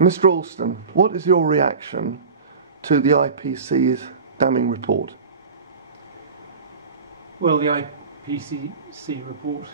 Mr. Alston, what is your reaction to the IPCC's damning report? Well, the IPCC report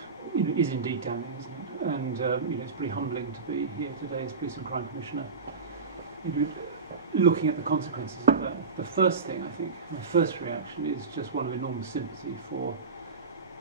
is indeed damning, isn't it? And um, you know, it's pretty humbling to be here today as Police and Crime Commissioner. Looking at the consequences of that, the first thing I think, my first reaction is just one of enormous sympathy for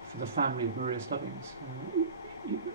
for the family of Maria Stubbings. Uh,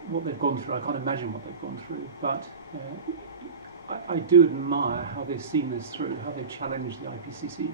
what they've gone through, I can't imagine what they've gone through, but uh, I, I do admire how they've seen this through, how they've challenged the IPCC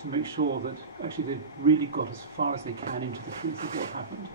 to make sure that actually they've really got as far as they can into the truth of what happened.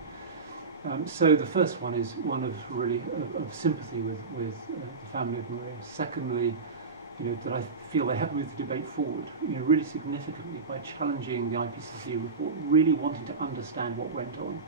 Um, so the first one is one of really of, of sympathy with, with uh, the family of Maria. Secondly, you know, that I feel they have moved the debate forward, you know, really significantly by challenging the IPCC report, really wanting to understand what went on.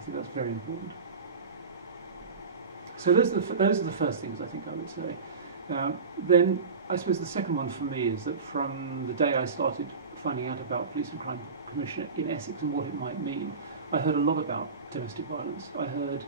I think that's very important. So those are the, those are the first things I think I would say. Um, then I suppose the second one for me is that from the day I started finding out about Police and Crime Commissioner in Essex and what it might mean, I heard a lot about domestic violence. I heard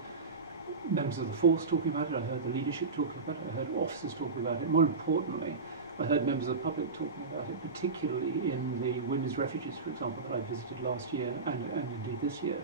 members of the force talking about it, I heard the leadership talking about it, I heard officers talking about it. More importantly, I heard members of the public talking about it, particularly in the women's refuges, for example, that I visited last year and, and indeed this year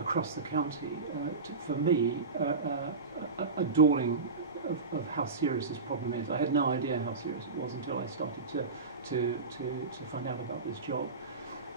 across the county. Uh, to, for me, uh, uh, a, a dawning of, of how serious this problem is. I had no idea how serious it was until I started to, to, to, to find out about this job.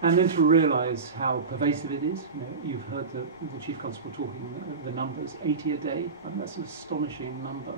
And then to realise how pervasive it is. You know, you've heard the, the Chief Constable talking uh, the numbers, 80 a day. I mean, that's an astonishing number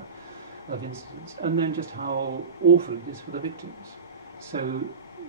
of incidents. And then just how awful it is for the victims. So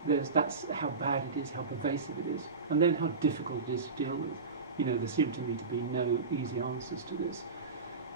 there's, that's how bad it is, how pervasive it is. And then how difficult it is to deal with. You know, there seem to me to be no easy answers to this.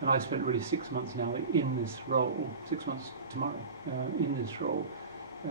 And I've spent really six months now in this role, six months tomorrow, uh, in this role,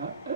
uh,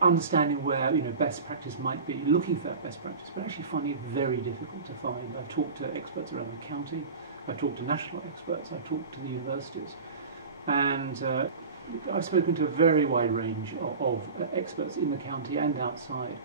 understanding where you know best practice might be, looking for that best practice, but actually finding it very difficult to find. I've talked to experts around the county, I've talked to national experts, I've talked to the universities, and uh, I've spoken to a very wide range of, of uh, experts in the county and outside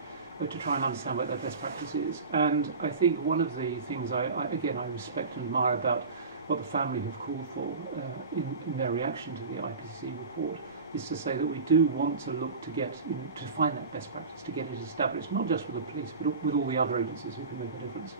uh, to try and understand what their best practice is. And I think one of the things I, I again I respect and admire about what the family have called for uh, in, in their reaction to the IPCC report is to say that we do want to look to get to find that best practice, to get it established, not just with the police, but with all the other agencies who can make a difference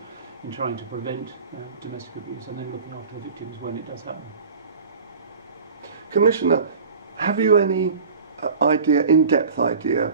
in trying to prevent uh, domestic abuse and then looking after the victims when it does happen. Commissioner, have you any uh, idea, in-depth idea,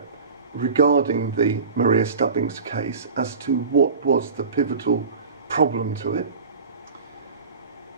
regarding the Maria Stubbings case as to what was the pivotal problem to it?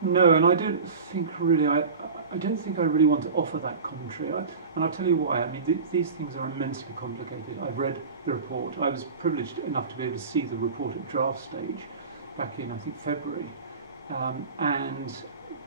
No, and I don't think really I, I don't think I really want to offer that commentary. I, and I'll tell you why. I mean, th these things are immensely complicated. I've read the report. I was privileged enough to be able to see the report at draft stage back in, I think, February. Um, and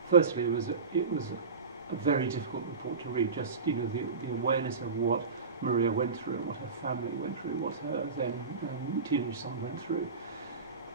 firstly, it was a, it was a very difficult report to read. Just you know, the, the awareness of what Maria went through, what her family went through, what her then um, teenage son went through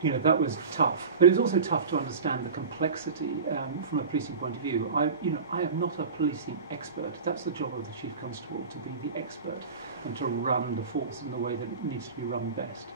you know, that was tough. But it was also tough to understand the complexity um, from a policing point of view. I, you know, I am not a policing expert. That's the job of the chief constable, to be the expert and to run the force in the way that it needs to be run best.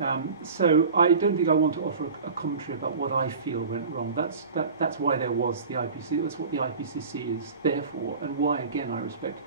Um, so I don't think I want to offer a, a commentary about what I feel went wrong. That's, that, that's why there was the IPC. That's what the IPCC is there for, and why, again, I respect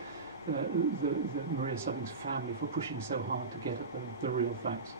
uh, the, the Maria Stubbings family for pushing so hard to get at the, the real facts.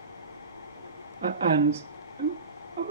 And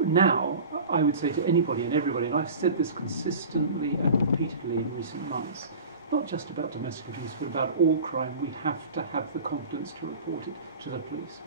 now, I would say to anybody and everybody, and I've said this consistently and repeatedly in recent months, not just about domestic abuse, but about all crime, we have to have the confidence to report it to the police.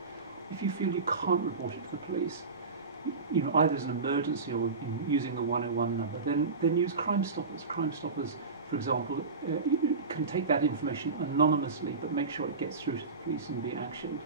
If you feel you can't report it to the police, you know, either as an emergency or using the 101 number, then, then use Crime Stoppers. Crime Stoppers, for example, uh, can take that information anonymously, but make sure it gets through to the police and be actioned.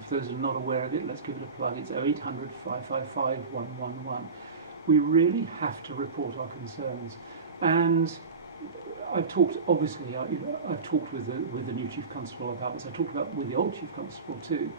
If those are not aware of it, let's give it a plug. It's 0800 555 111. We really have to report our concerns. And I've talked, obviously, I, have talked with the, with the new Chief Constable about this. I talked about with the old Chief Constable too.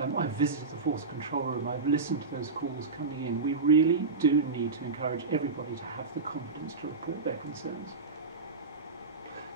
Um, I've visited the Force Control Room. I've listened to those calls coming in. We really do need to encourage everybody to have the confidence to report their concerns.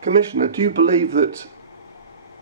Commissioner, do you believe that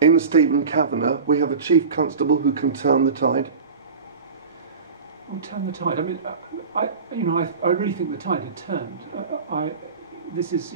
in Stephen Kavanagh, we have a chief constable who can turn the tide. Well, turn the tide. I mean, I, you know, I, I really think the tide had turned. I, I this is,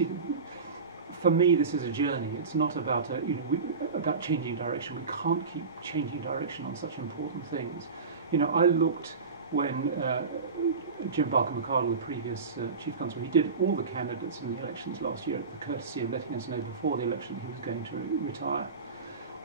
for me, this is a journey. It's not about a, you know we, about changing direction. We can't keep changing direction on such important things. You know, I looked when uh, Jim Barker McCardle, the previous uh, chief constable, he did all the candidates in the elections last year at the courtesy of letting us know before the election he was going to retire.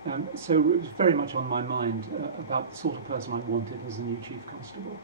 Um, so it was very much on my mind uh, about the sort of person I wanted as a new chief constable.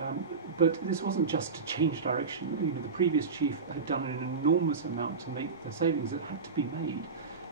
Um, but this wasn't just to change direction. You know, the previous chief had done an enormous amount to make the savings that had to be made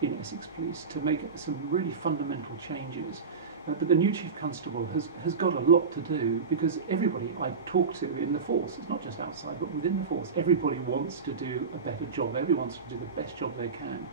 in Essex Police to make some really fundamental changes. Uh, but the new chief constable has, has got a lot to do because everybody I talk to in the force, it's not just outside, but within the force, everybody wants to do a better job. Everybody wants to do the best job they can.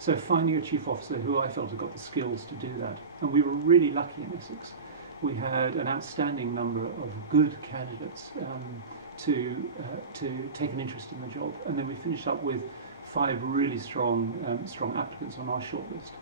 So finding a chief officer who I felt had got the skills to do that. And we were really lucky in Essex. We had an outstanding number of good candidates um, to, uh, to take an interest in the job. And then we finished up with five really strong, um, strong applicants on our shortlist.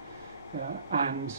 Uh, and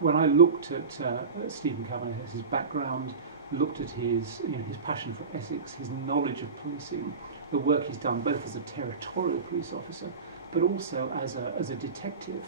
when I looked at uh, Stephen Kavanagh, his background, looked at his, you know, his passion for Essex, his knowledge of policing, the work he's done both as a territorial police officer, but also as a, as a detective,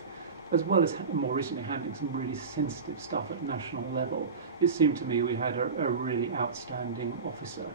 as well as more recently handling some really sensitive stuff at national level, it seemed to me we had a, a really outstanding officer.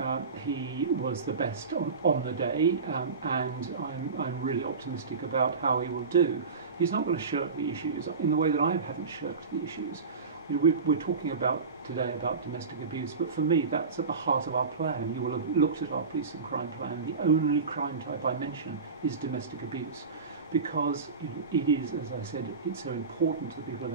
Uh, he was the best on, on the day, um, and I'm, I'm really optimistic about how he will do. He's not going to shirk the issues in the way that I haven't shirked the issues. You know, we're, we're talking about today about domestic abuse, but for me, that's at the heart of our plan. You will have looked at our police and crime plan. The only crime type I mention is domestic abuse because it is, as I said, it's so important to the people of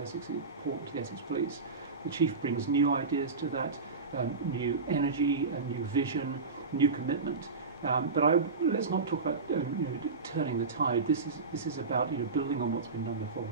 Essex, it's important to the Essex Police. The Chief brings new ideas to that, um, new energy, a new vision, new commitment. Um, but I, let's not talk about um, you know, turning the tide. This is, this is about you know, building on what's been done before.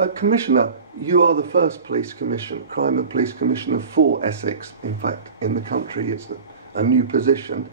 Uh, Commissioner, you are the first police commissioner, crime and police commissioner for Essex, in fact, in the country. It's a, a new position.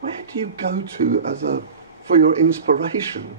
Where do you go to as a, for your inspiration?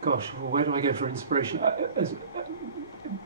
Gosh, well, where do I go for inspiration? Uh, as, uh,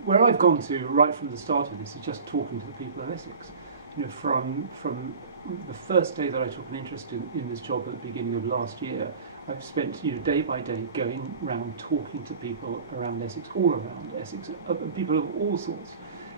where I've gone to right from the start of this is just talking to the people of Essex. You know, from from the first day that I took an interest in, in this job at the beginning of last year, I've spent you know day by day going around talking to people around Essex, all around Essex, people of all sorts,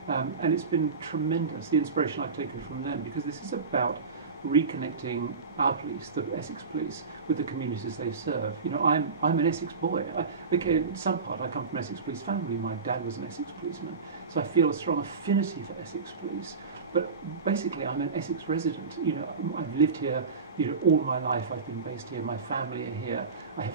um, and it's been tremendous. The inspiration I've taken from them because this is about reconnecting our police, the Essex police, with the communities they serve. You know, I'm I'm an Essex boy. I, okay, in some part I come from Essex police family. My dad was an Essex policeman, so I feel a strong affinity for Essex police. But basically, I'm an Essex resident. You know, I've lived here. You know, all my life I've been based here. My family are here. I have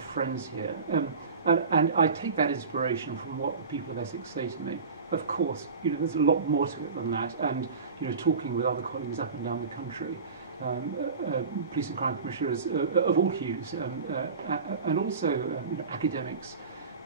friends here, um, and, and I take that inspiration from what the people of Essex say to me. Of course, you know, there's a lot more to it than that, and you know, talking with other colleagues up and down the country um, uh, uh, police and crime commissioners uh, of all hues, um, uh, and also um, you know, academics.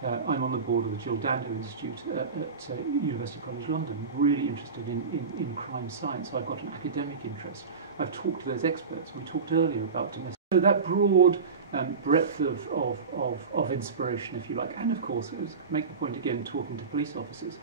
Uh, I'm on the board of the Jill Dando Institute at, at University College London, really interested in, in, in crime science. I've got an academic interest. I've talked to those experts. We talked earlier about domestic. So that broad um, breadth of, of, of, of inspiration, if you like, and of course, make the point again, talking to police officers.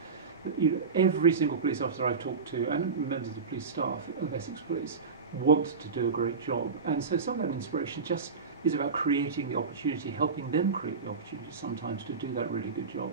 You know, every single police officer I've talked to, and members of the police staff of Essex Police, want to do a great job. And so some of that inspiration just is about creating the opportunity, helping them create the opportunity sometimes to do that really good job.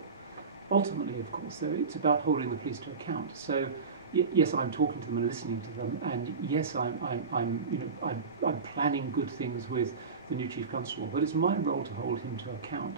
Ultimately, of course, though, it's about holding the police to account. So yes, I'm talking to them and listening to them, and yes, I'm, I'm, I'm, you know, I'm, I'm planning good things with the new chief constable, but it's my role to hold him to account.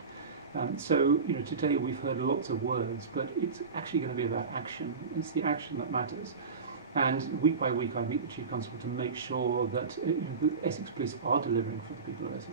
Um, so, you know, today we've heard lots of words, but it's actually going to be about action. It's the action that matters. And week by week, I meet the Chief Constable to make sure that uh, the Essex Police are delivering for the people of Essex.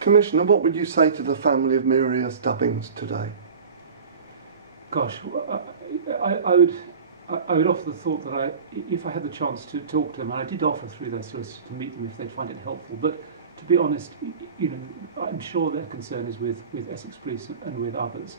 Commissioner, what would you say to the family of Maria Stubbings today? Gosh, I, I, would I would offer the thought that I, if I had the chance to talk to them, and I did offer through their solicitors to meet them if they'd find it helpful, but to be honest, you know, I'm sure their concern is with, with Essex Police and with others.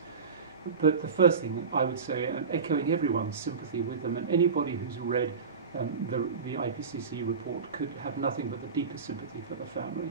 But the first thing I would say, and echoing everyone's sympathy with them, and anybody who's read um, the, the IPCC report could have nothing but the deepest sympathy for the family.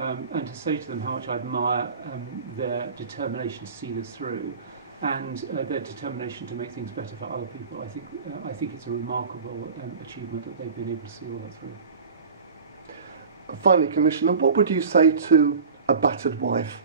Um, and to say to them how much I admire um, their determination to see this through and uh, their determination to make things better for other people. I think, uh, I think it's a remarkable um, achievement that they've been able to see all that through. finally, Commissioner, what would you say to a battered wife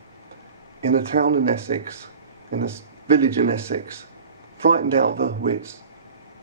in a town in Essex, in a village in Essex, frightened out of her wits,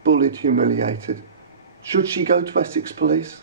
bullied, humiliated? Should she go to Essex Police?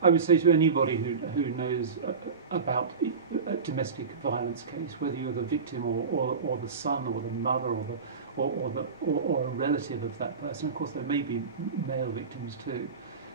I would say to anybody who, who knows uh, about a domestic violence case, whether you're the victim or, or, or the son or the mother or the or, or, the, or, or a relative of that person. Of course, there may be male victims too.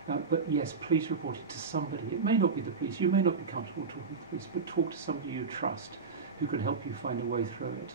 Uh, but yes, please report it to somebody. It may not be the police. You may not be comfortable talking to the police, but talk to somebody you trust who can help you find a way through it.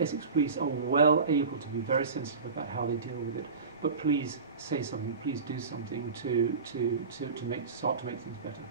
Essex Police are well able to be very sensitive about how they deal with it. But please say something. Please do something to to to, to make start to make things better.